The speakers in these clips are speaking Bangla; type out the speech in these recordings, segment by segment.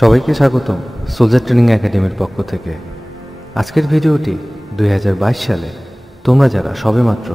সবাইকে স্বাগতম সোলজার ট্রেনিং একাডেমির পক্ষ থেকে। আজকের ভিডিওটি দুই হাজার বাইশ সালে তোমরা যারা সবেমাত্র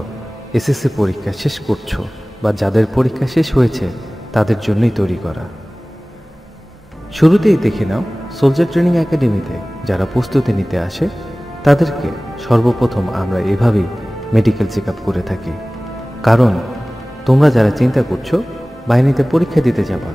এসএসসি পরীক্ষা শেষ করছ বা যাদের পরীক্ষা শেষ হয়েছে তাদের জন্যই তৈরি করা। শুরুতেই দেখে নাও, সোলজার ট্রেনিং একাডেমিতে যারা প্রস্তুতি নিতে আসে, তাদেরকে সর্বপ্রথম আমরা এভাবেই মেডিকেল চেক করে থাকি। কারণ তোমরা যারা চিন্তা করছ, বাহিনীতে পরীক্ষা দিতে যাবা,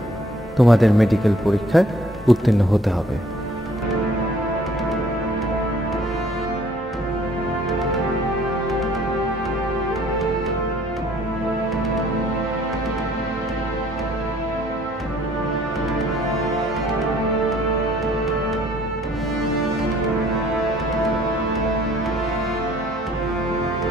তোমাদের মেডিকেল পরীক্ষায় উত্তীর্ণ হতে হবে।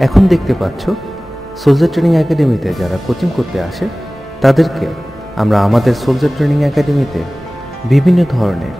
এখন দেখতে পাচ্ছ সোলজার ট্রেনিং একাডেমিতে যারা কোচিং করতে আসে, তাদেরকে আমরা আমাদের সোলজার ট্রেনিং একাডেমিতে বিভিন্ন ধরনের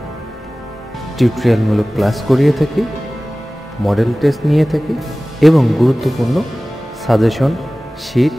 টিউটোরিয়ালমূলক ক্লাস করিয়ে থাকি মডেল টেস্ট নিয়ে থাকি এবং গুরুত্বপূর্ণ সাজেশন শিট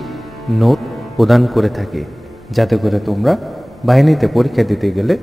নোট প্রদান করে থাকি। যাতে করে তোমরা বাহিনীতে পরীক্ষা দিতে গেলে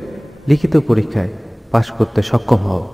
লিখিত পরীক্ষায় পাশ করতে সক্ষম হও।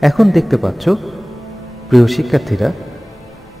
এখন দেখতে পাচ্ছ, প্রিয় শিক্ষার্থীরা,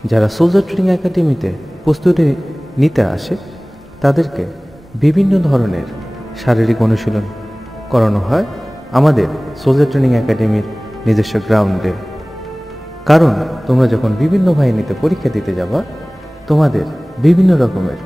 যারা সোলজার ট্রেনিং একাডেমিতে প্রস্তুতি নিতে আসে, তাদেরকে বিভিন্ন ধরনের শারীরিক অনুশীলন করানো হয় আমাদের সোলজার ট্রেনিং একাডেমির নিজস্ব গ্রাউন্ডে। কারণ তোমরা যখন বিভিন্ন বাহিনীতে পরীক্ষা দিতে যাবা, তোমাদের বিভিন্ন রকমের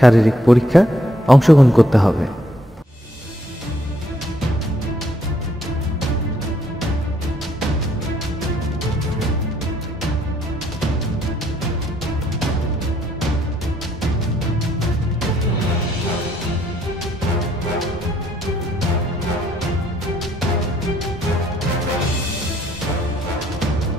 শারীরিক পরীক্ষা অংশগ্রহণ করতে হবে।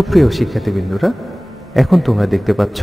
সুপ্রিয় শিক্ষার্থীবৃন্দরা, এখন তোমরা দেখতে পাচ্ছ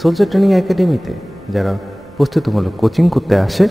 সোলজার ট্রেনিং একাডেমিতে যারা প্রস্তুতিমূলক কোচিং করতে আসে,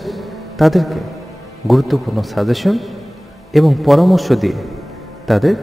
তাদেরকে গুরুত্বপূর্ণ সাজেশন এবং পরামর্শ দিয়ে তাদের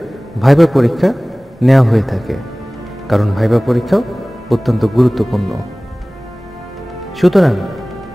ভাইবা পরীক্ষা নেওয়া হয়ে থাকে। কারণ ভাইবা পরীক্ষাও অত্যন্ত গুরুত্বপূর্ণ। সুতরাং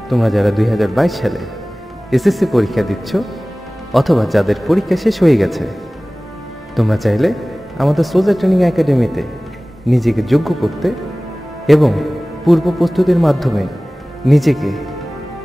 তোমরা যারা দুই হাজার বাইশ সালে এসএসসি পরীক্ষা দিচ্ছ অথবা যাদের পরীক্ষা শেষ হয়ে গেছে, তোমরা চাইলে আমাদের সোজা ট্রেনিং একাডেমিতে নিজেকে যোগ্য করতে এবং পূর্ব প্রস্তুতির মাধ্যমে নিজেকে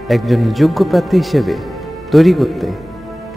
একজন যোগ্য প্রার্থী হিসেবে তৈরি করতে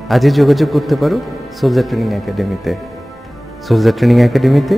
আজই যোগাযোগ করতে পারো সোলজার ট্রেনিং একাডেমিতে সোলজার ট্রেনিং একাডেমিতে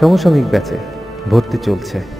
সমসাময়িক ব্যাচে ভর্তি চলছে।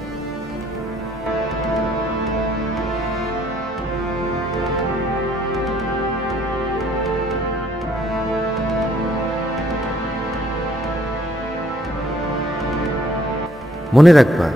মনে রাখবা,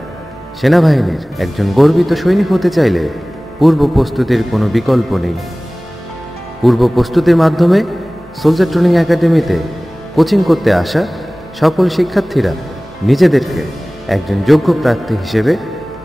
সেনাবাহিনীর একজন গর্বিত সৈনিক হতে চাইলে পূর্ব প্রস্তুতির কোনো বিকল্প নেই। পূর্ব প্রস্তুতির মাধ্যমে সোলজার ট্রেনিং একাডেমিতে কোচিং করতে আসা সকল শিক্ষার্থীরা নিজেদেরকে একজন যোগ্য প্রার্থী হিসেবে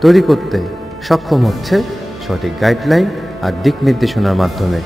তৈরি করতে সক্ষম হচ্ছে সঠিক গাইডলাইন আর দিক নির্দেশনার মাধ্যমে।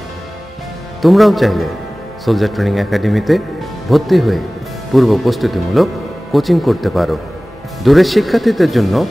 তোমরাও চাইলে সোলজার ট্রেনিং একাডেমিতে ভর্তি হয়ে পূর্ব প্রস্তুতিমূলক কোচিং করতে পারো। দূরের শিক্ষার্থীদের জন্য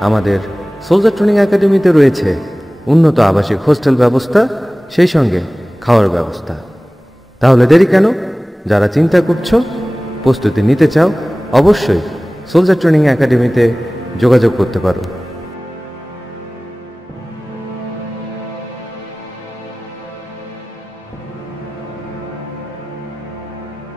আমাদের সোলজার ট্রেনিং একাডেমিতে রয়েছে উন্নত আবাসিক হোস্টেল ব্যবস্থা, সেই সঙ্গে খাওয়ার ব্যবস্থা। তাহলে দেরি কেন? যারা চিন্তা করছ, প্রস্তুতি নিতে চাও, অবশ্যই সোলজার ট্রেনিং একাডেমিতে যোগাযোগ করতে পারো।